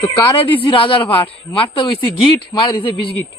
তো কারে দিছি রাজার ভাট? মারতে গেছি গিট মারে দিছে বিষ গিট।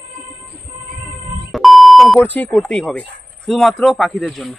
করছি করতেই হবে। শুধুমাত্র পাখিদের জন্য।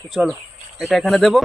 তো চলো এটা এখানে দেবো।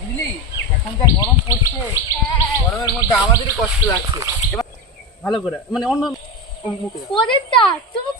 বুঝলি? এখন যা গরম পড়ছে গরমের মধ্যে আমাদেরই কষ্ট লাগছে। এবার ভালো করে মানে অন্য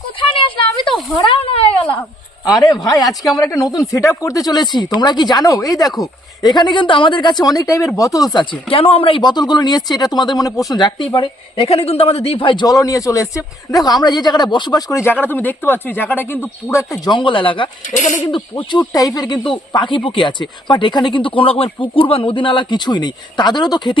কোথায় নিয়ে আসলে? আমি তো হরান হয়ে গেলাম। আরে ভাই, আজকে আমরা একটা নতুন সেট করতে চলেছি। তোমরা কি জানো? এই দেখো, এখানে কিন্তু আমাদের কাছে অনেক টাইপের বোতলস আছে। কেন আমরা এই বোতলগুলো নিয়ে এসেছি এটা তোমাদের মনে প্রশ্ন জাগতেই পারে। এখানে কিন্তু আমাদের দীপ ভাই জলও নিয়ে চলে এসেছে। দেখো, আমরা যে জায়গাটা বসবাস করি, জায়গাটা তুমি দেখতে পাচ্ছ জায়গাটা কিন্তু পুরো একটা জঙ্গল এলাকা। এখানে কিন্তু প্রচুর টাইপের কিন্তু পাখি পুকি আছে। বাট এখানে কিন্তু কোনো রকমের পুকুর বা নদী নালা কিছুই নেই। তাদেরও তো খেতে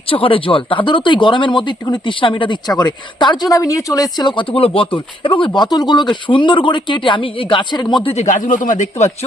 ইচ্ছা করে জল। তাদেরও তো এই গরমের মধ্যে একটুখানি তৃষ্ণা মেটাতে ইচ্ছা করে। তার জন্য আমি নিয়ে চলে এসেছিল কতগুলো বোতল এবং ওই বোতলগুলোকে সুন্দর করে কেটে আমি এই গাছের মধ্যে যে গাছগুলো তোমরা দেখতে পাচ্ছ।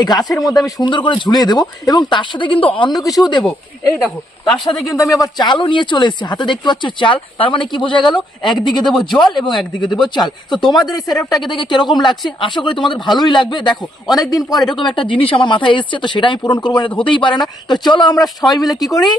এই গাছের মধ্যে আমি সুন্দর করে ঝুলিয়ে দেবো এবং তার সাথে কিন্তু অন্য কিছুও দেবো। এই দেখো তার সাথে কিন্তু আমি আবার চালও নিয়ে চলে এসেছি। হাতে দেখতে পাচ্ছ চাল তার মানে কি বোঝা গেল? একদিকে দেবো জল এবং একদিকে দেবো চাল। তো তোমাদের এই সেটআপটাকে দেখে কীরকম লাগছে? আশা করি তোমাদের ভালোই লাগবে। দেখো অনেকদিন পর এরকম একটা জিনিস আমার মাথায় এসেছে তো সেটা আমি পূরণ করব না হতেই পারে না। তো চলো আমরা সবাই মিলে কি করি?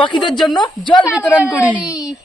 পাখিদের জন্য জল বিতরণ করি।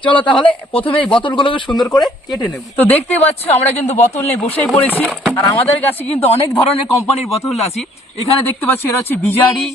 চলো তাহলে প্রথমে এই বোতলগুলোকে সুন্দর করে কেটে নেব। তো দেখতে পাচ্ছ আমরা কিন্তু বোতল নিয়ে বসেই পড়েছি। আর আমাদের কাছে কিন্তু অনেক ধরনের কোম্পানির বোতল আছে। এখানে দেখতে পাচ্ছি এটা হচ্ছে বিজারি।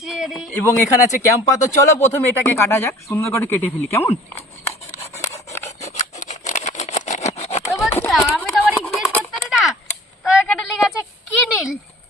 এবং এখানে আছে ক্যাম্পা। তো চলো প্রথমে এটাকে কাটা যাক সুন্দর করে কেটে ফেলি কেমন?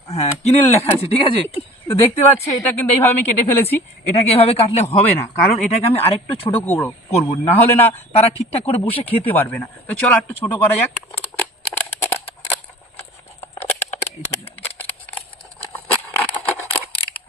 হ্যাঁ কিনেল লেখা আছে ঠিক আছে? তো দেখতে পাচ্ছি এটা কিন্তু এইভাবে আমি কেটে ফেলেছি। এটাকে এভাবে কাটলে হবে না কারণ এটাকে আমি আরেকটু ছোট করব করব। না হলে না তারা ঠিকঠাক করে বসে খেতে পারবে না। তো চলো একটু ছোট করা যাক।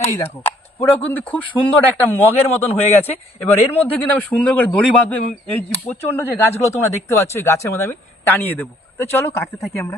এই দেখো পুরো কিন্তু খুব সুন্দর একটা মগের মতন হয়ে গেছে। এবার এর মধ্যে কিন্তু আমি সুন্দর করে দড়ি বাঁধবো এবং এই যে প্রচণ্ড যে গাছগুলো তোমরা দেখতে পাচ্ছ এই গাছের মধ্যে আমি টানিয়ে দেবো। তো চলো কাটতে থাকি আমরা।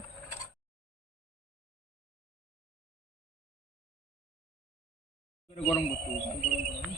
গরম করতে গরম করতে হবে।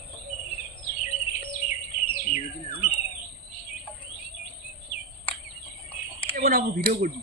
এখন আপু ভিডিও করবি।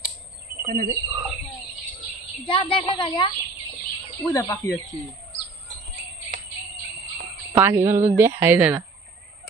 কেন রে? যা দেখা গা যা। ওই দা পাখি যাচ্ছে। পাখিগুলো তো দেখাই যায় না।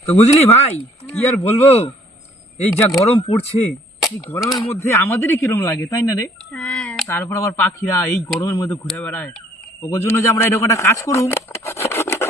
তো বুঝলি ভাই কি আর বলব? এই যা গরম পড়ছে এই গরমের মধ্যে আমাদেরই কিরম লাগে তাই না রে? হ্যাঁ। তারপর আবার পাখিরা এই গরমের মধ্যে ঘুরে বেড়ায়। ওর জন্য যে আমরা এরকম একটা কাজ করুম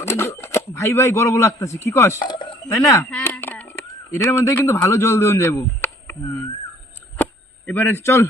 কিন্তু ভাই ভাই গরম লাগতেছে কি কস? তাই না? হ্যাঁ হ্যাঁ। এটার মধ্যে কিন্তু ভালো জল দেওয়া যাব হুম। এবারে চল।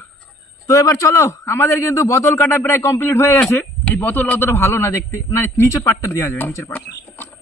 তো এবার চলো আমাদের কিন্তু বোতল কাটা প্রায় কমপ্লিট হয়ে গেছে। এই বোতল অতটা ভালো না দেখতে না নিচের পাটটা দেওয়া যাবে নিচের পাটটা।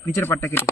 নিচের পাটটা কেটে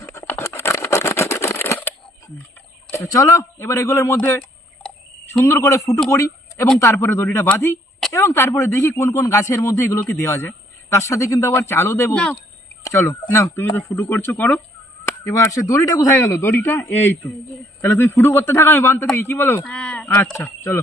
চলো এবার এগুলোর মধ্যে সুন্দর করে ফুটো করি এবং তারপরে দড়িটা বাঁধি এবং তারপরে দেখি কোন কোন গাছের মধ্যে এগুলোকে দেওয়া যায়। তার সাথে কিন্তু আবার চালও দেবো। চলো নাও তুমি তো ফুটো করছ করো। এবার সে দড়িটা কোথায় গেল? দড়িটা এই তো। তাহলে তুমি ফুটো করতে থাকো আমি বাঁধতে থাকি কি বলো? হ্যাঁ। আচ্ছা চলো।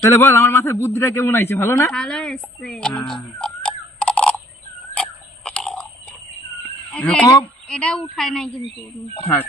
তাহলে বল আমার মাথায় বুদ্ধিটা কেমন আইছে ভালো না? ভালো এসছে হ্যাঁ। এটা- এরকম? এটা উঠায় নাই কিন্তু থাক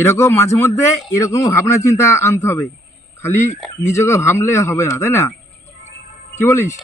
এরকম মাঝে মধ্যে এরকম ভাবনা চিন্তা আনতে হবে। খালি নিজেকে ভাবলে হবে না তাই না? কি বলিস?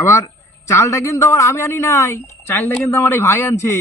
আবার চালটা কিন্তু আবার আমি আনি নাই। চালটা কিন্তু আমার এই ভাই আনছে।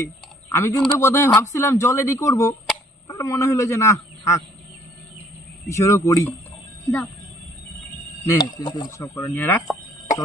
আমি কিন্তু প্রথমে ভাবছিলাম জলেরই করব। তার মনে হলো যে না থাক। ঈশ্বরও করি। নে কিন্তু সব করা নিয়ে রাখ। তো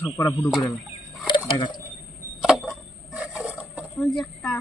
সব করা ফুটো করে দেখাচ্ছি। ওই যে একটা।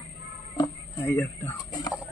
এই যে একটা।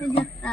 ওই যে একটা।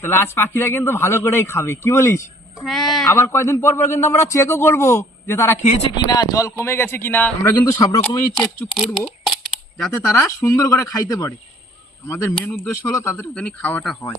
তাহলে আজ পাখিরা কিন্তু ভালো করেই খাবে কি বলিস? হ্যাঁ। আবার কয়েকদিন পর পর কিন্তু আমরা চেকও করব যে তারা খেয়েছে কিনা জল কমে গেছে কিনা। আমরা কিন্তু সব রকমই চেক চুক করব যাতে তারা সুন্দর করে খাইতে পারে। আমাদের মেন উদ্দেশ্য হলো তাদের জানি খাওয়াটা হয়।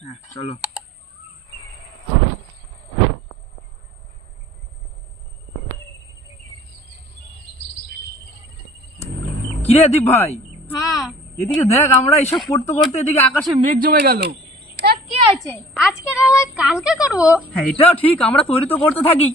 হ্যাঁ চলো। কিরে দীপ ভাই। হ্যাঁ। এদিকে দেখ আমরা এইসব করতে করতে এদিকে আকাশে মেঘ জমে গেল। তা কি আছে আজকে না হয় কালকে করব? হ্যাঁ এটাও ঠিক আমরা তৈরি তো করতে থাকি।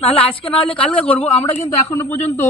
নাহলে আজকে না হলে কালকে করব। আমরা কিন্তু এখনও পর্যন্ত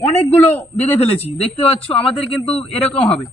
অনেকগুলো বেঁধে ফেলেছি। দেখতে পাচ্ছ আমাদের কিন্তু এরকম হবে।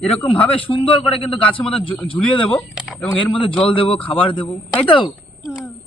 এরকম ভাবে সুন্দর করে কিন্তু গাছের মধ্যে ঝু- ঝুলিয়ে দেবো এবং এর মধ্যে জল দেবো খাবার দেবো। তাই তো?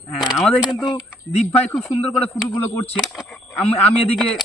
হ্যাঁ আমাদের কিন্তু দীপ ভাই খুব সুন্দর করে ফুটোগুলো করছে। আমি আমি এদিকে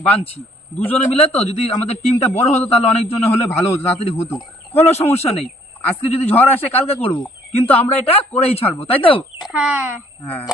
বাঁধছি দুজনে মিলে তো যদি আমাদের টিমটা বড় হতো তাহলে অনেকজনে হলে ভালো হতো তাড়াতাড়ি হতো। কোনো সমস্যা নেই। আজকে যদি ঝড় আসে কালকে করব। কিন্তু আমরা এটা করেই ছাড়বো তাই তো? হ্যাঁ। হ্যাঁ।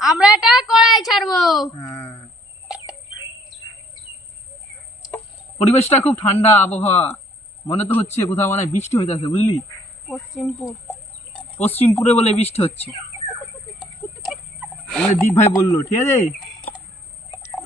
আমরা এটা করাই ছাড়বো। হ্যাঁ। পরিবেশটা খুব ঠান্ডা আবহাওয়া। মনে তো হচ্ছে কোথাও মানে বৃষ্টি হইতেছে বুঝলি? পশ্চিমপুর। পশ্চিমপুরে বলে বৃষ্টি হচ্ছে। আমাদের দীপ ভাই বলল ঠিক আছে?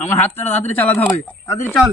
আমার হাত হাতটা তাড়াতাড়ি চালাতে হবে। তাড়াতাড়ি চল।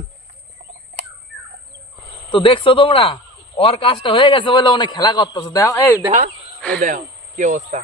তো দেখছ তোমরা? ওর কাজটা হয়ে গেছে বলে অনেক খেলা করতেছে। দেখো, এই দেখো এই দেখো, কি অবস্থা।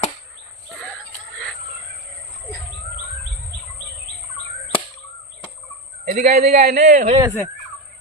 এদিকে এদিকে নে, হয়ে গেছে।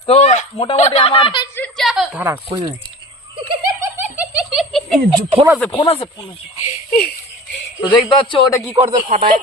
তো মোটামুটি আমার কই। ফোন আছে ফোন আছে ফোন আছে। তো দেখতে পাচ্ছ ওটা কি করছে ফাটায়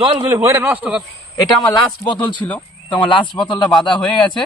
জলগুলি ভরে নষ্ট কর। এটা আমার লাস্ট বোতল ছিল। তো আমার লাস্ট বোতলটা বাঁধা হয়ে গেছে।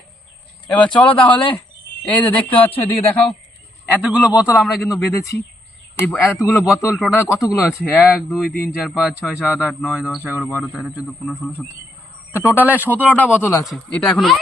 এবার চলো তাহলে এই যে দেখতে পাচ্ছ এদিকে দেখাও। এতগুলো বোতল আমরা কিন্তু বেঁধেছি। এই এতগুলো বোতল টোটাল কতগুলো আছে? এক দুই তিন চার পাঁচ ছয় সাত আট নয় দশ এগারো বারো তেরো চোদ্দ পনেরো ষোলো সতেরো তো টোটালে সতেরোটা বোতল আছে। এটা এখনও তো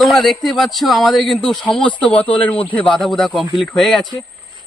তোমরা দেখতেই পাচ্ছ আমাদের কিন্তু সমস্ত বোতলের মধ্যে বাধা বোধা কমপ্লিট হয়ে গেছে।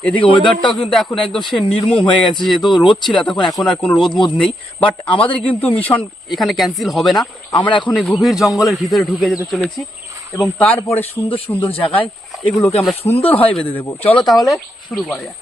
এদিকে ওয়েদারটাও কিন্তু এখন একদম সে নির্মম হয়ে গেছে যেহেতু রোদ ছিল তখন এখন আর কোনো রোদ মোদ নেই। বাট আমাদের কিন্তু মিশন এখানে ক্যান্সেল হবে না। আমরা এখন এই গভীর জঙ্গলের ভিতরে ঢুকে যেতে চলেছি এবং তারপরে সুন্দর সুন্দর জায়গায় এগুলোকে আমরা সুন্দর হয় বেঁধে দেবো। চলো তাহলে শুরু করা যাক।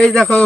এই দেখো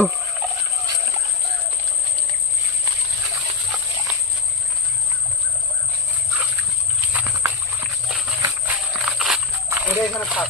থাক।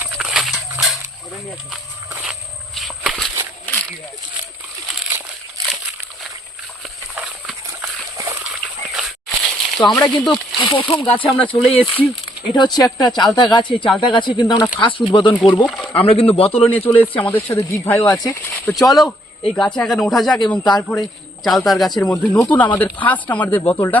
তো আমরা কিন্তু প্রথম গাছে আমরা চলে এসেছি। এটা হচ্ছে একটা চালতা গাছ। এই চালতা গাছে কিন্তু আমরা ফার্স্ট উদ্বোধন করব। আমরা কিন্তু বোতলও নিয়ে চলে এসেছি। আমাদের সাথে দীপ ভাইও আছে। তো চলো এই গাছে এখানে ওঠা যাক এবং তারপরে চালতার গাছের মধ্যে নতুন আমাদের ফার্স্ট আমাদের বোতলটা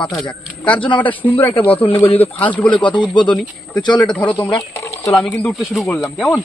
বাঁধা যাক। তার জন্য আমরা একটা সুন্দর একটা বোতল নেব, যেহেতু ফার্স্ট বলে কত উদ্বোধনী। তো চলো এটা ধরো তোমরা। চলো, আমি কিন্তু উঠতে শুরু করলাম। কেমন?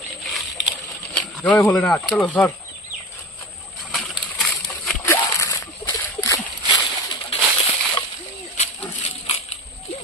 জয় বলে না চলো, ধর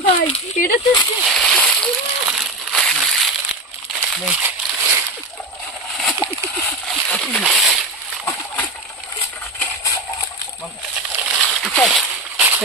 ভাই এটা তো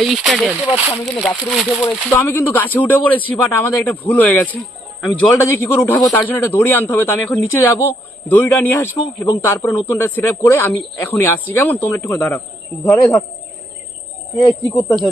এই স্টার্ট আমি কিন্তু গাছের উপর উঠে পড়েছি। তো আমি কিন্তু গাছে উঠে পড়েছি বাট আমাদের একটা ভুল হয়ে গেছে। আমি জলটা যে কি করে উঠাবো তার জন্য একটা দড়ি আনতে হবে। তো আমি এখন নিচে যাব দড়িটা নিয়ে আসব এবং তারপরে নতুনটা সেট আপ করে আমি এখনই আসছি। কেমন? তোমরা একটু দাঁড়াও। ধরে ধর এ কি করতেছ?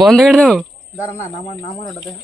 বন্ধ করে দেবো? দাঁড়া না নামার নামার ওটা দেখা।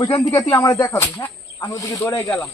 ওইখান থেকে তুই আমার দেখাবি হ্যাঁ? আমি ওদিকে দৌড়ে গেলাম।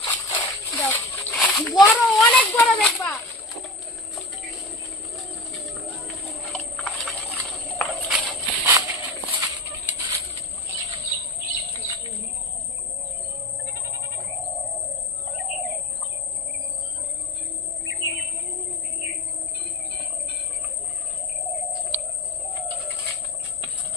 বড় অনেক বড় দেখবা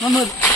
মোহাম্মদ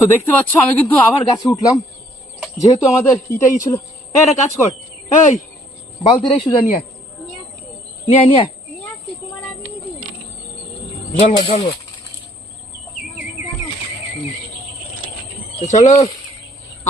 তো দেখতে পাচ্ছ আমি কিন্তু আবার গাছে উঠলাম। যেহেতু আমাদের ইটাই ছিল। একটা কাজ কর। এই বালতিটাই সোজা নিয়ে আয়। নিয়ে নিয়ে জল ভর জল চলো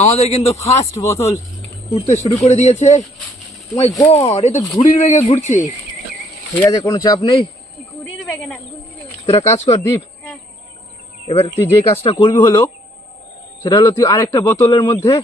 আমাদের কিন্তু ফার্স্ট বোতল উঠতে শুরু করে দিয়েছে। তোমার গড এই তো ঘুড়ির বেগে ঘুরছে। ঠিক আছে কোনো চাপ নেই। ঘুড়ির না তোরা কাজ কর দীপ। হ্যাঁ। এবার তুই যে কাজটা করবি হলো সেটা হলো তুই আরেকটা বোতলের মধ্যে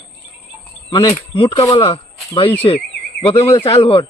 মানে মুটকাওয়ালা বা ইসে বোতলের মধ্যে চাল ভর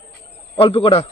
অল্প করা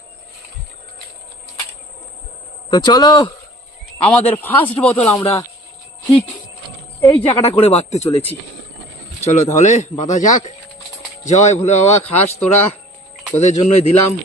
তো চলো আমাদের ফার্স্ট বোতল আমরা ঠিক এই জায়গাটা করে বাঁধতে চলেছি। চলো তাহলে বাঁধা যাক। জয় ভোলে বাবা খাস তোরা। তোদের জন্যই দিলাম।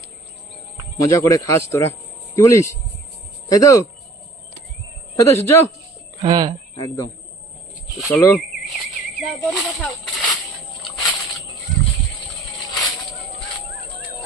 মজা করে খাস তোরা। কি বলিস? তাই তো? তাই তো সূর্য? হ্যাঁ। একদম। চলো দাও দড়ি পাঠাও।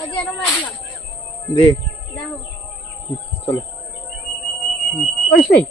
আজকে এরকম দিলাম। দে। দেখো। চলো। নেই?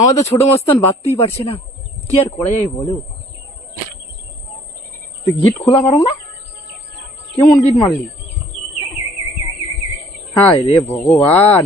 আমাদের ছোট মস্তান বাঁধতেই পারছে না। কি আর করা যায় বলো? তুই গিট খোলা পারো না? কেমন গিট মারলি? হায় রে ভগবান।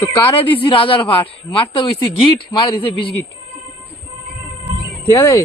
তো কারে দিছি রাজার ভাট? মারতে বসছি গিট মারে দিছে বিশ গিট। ঠিক আছে?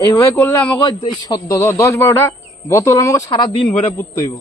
এইভাবে করলে আমাকে দশ বারোটা বোতল আমাকে সারা দিন ভরে পুততে হইব।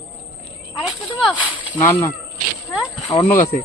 না না। হ্যাঁ? অন্য কাছে।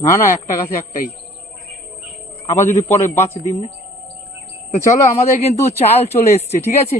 না না একটা কাছে একটাই। আবার যদি পরে বাঁচে দিন না। তো চলো আমাদের কিন্তু চাল চলে এসছে ঠিক আছে?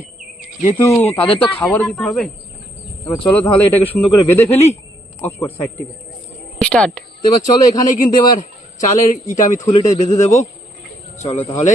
যেহেতু তাদের তো খাবার দিতে হবে। এবার চলো তাহলে এটাকে সুন্দর করে বেঁধে ফেলি। অফ কর সাইড থেকে স্টার্ট তো এবার চলো এখানে কিন্তু এবার চালের ইটা আমি থলিটা বেঁধে দেবো। চলো তাহলে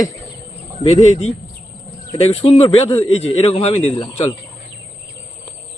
বেঁধে দিই। এটাকে সুন্দর বেঁধে, এই যে এরকম ভাবে দিয়ে দিলাম, চলো।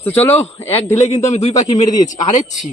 তো চলো, এক ঢিলে কিন্তু আমি দুই পাখি মেরে দিয়েছি। আরে ছি!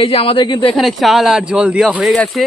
এই যে আমাদের কিন্তু এখানে চাল আর জল দেওয়া হয়ে গেছে।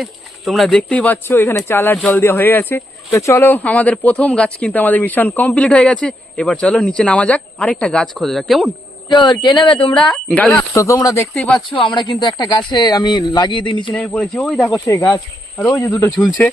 তোমরা দেখতেই পাচ্ছ, এখানে চাল আর জল দেওয়া হয়ে গেছে। তো চলো, আমাদের প্রথম গাছ কিন্তু আমাদের মিশন কমপ্লিট হয়ে গেছে। এবার চলো, নিচে নামা যাক, আরেকটা গাছ খোঁজা যাক। কেমন? জোর কে নেবে তোমরা? গাছ। তো তোমরা দেখতেই পাচ্ছ আমরা কিন্তু একটা গাছে আমি লাগিয়ে দিয়ে নিচে নেমে পড়েছি। ওই দেখো সেই গাছ আর ওই যে দুটো ঝুলছে।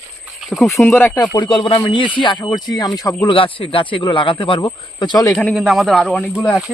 তো খুব সুন্দর একটা পরিকল্পনা আমি নিয়েছি। আশা করছি আমি সবগুলো গাছ গাছে এগুলো লাগাতে পারব। তো চলো এখানে কিন্তু আমাদের আরও অনেকগুলো আছে।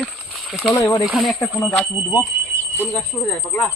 তো চলো এবার এখানে একটা কোনো গাছ উঠবো। কোন গাছ উঠে যায় পাগলা?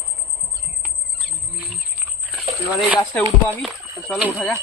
এবার এই গাছটা উঠবো আমি। তো চলো উঠা যাক।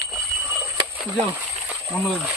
বন্ধ করে দাও।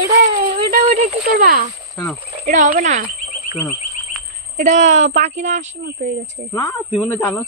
এটা এটা ওইটা কি করবা? কেন? এটা হবে না। কেন? এটা পাখিরা আসে না পেয়ে গেছে। না তুই মনে জানো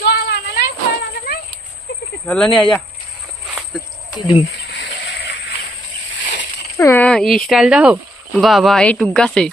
চল হ্যাঁ, বাবা এই টুক গাছে।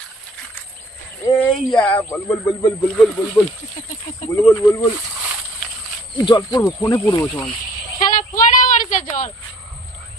জল পড়ব ফোনে পড়ব জল খেলা ফোনে পড়ছে জল।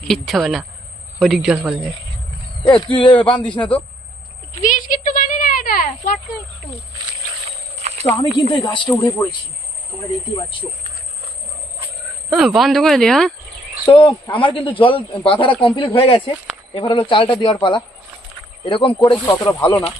কিচ্ছু না। না ওদিক জল পড়লে এ তুই এভাবে বান দিস না তো। বিষ কিন্তু মানে না এটা পটকে একটু। তো আমি কিন্তু এই গাছটা উঠে পড়েছি। তোমরা দেখতেই পাচ্ছ। হ্যাঁ বন্ধ করে দে হ্যাঁ। তো আমার কিন্তু জল বাঁধাটা কমপ্লিট হয়ে গেছে। এবার হলো চালটা দেওয়ার পালা। এরকম করেছি অতটা ভালো না।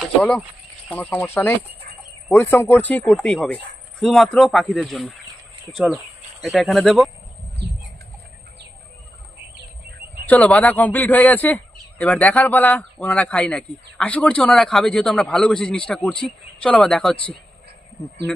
তো চলো কোনো সমস্যা নেই। পরিশ্রম করছি করতেই হবে। শুধুমাত্র পাখিদের জন্য। তো চলো এটা এখানে দেব। চলো, বাঁধা কমপ্লিট হয়ে গেছে। এবার দেখার পালা, ওনারা খাই নাকি? আশা করছি ওনারা খাবে, যেহেতু আমরা ভালোবেসে জিনিসটা করছি। চলো আবার দেখা হচ্ছে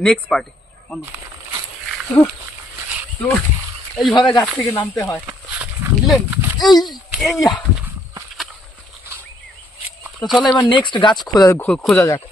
নেক্সট পার্টে এইভাবে গাছ থেকে নামতে হয়। বুঝলেন? এই এই তো চলো এবার নেক্সট গাছ খোঁজা খোঁজা যাক।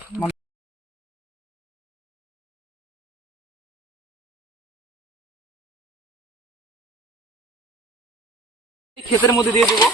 ক্ষেতের মধ্যে দিয়ে দেবো।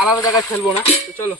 আলাদা জায়গায় ফেলব না। তো চলো।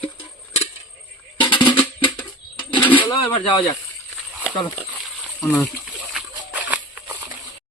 চলো, এবার যাওয়া যাক। চলো।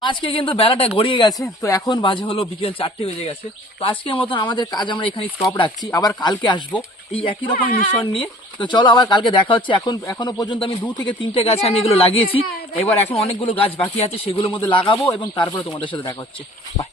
আজকে কিন্তু বেলাটা গড়িয়ে গেছে, তো এখন বাজে হলো বিকেল চারটে বেজে গেছে। তো আজকের মতন আমাদের কাজ আমরা এখানে স্টপ রাখছি। আবার কালকে আসব এই একই রকম মিশন নিয়ে। তো চলো, আবার কালকে দেখা হচ্ছে। এখন, এখনও পর্যন্ত আমি দু থেকে তিনটে গাছ আমি এগুলো লাগিয়েছি। এবার এখন অনেকগুলো গাছ বাকি আছে, সেগুলোর মধ্যে লাগাবো এবং তারপরে তোমাদের সাথে দেখা হচ্ছে। বাই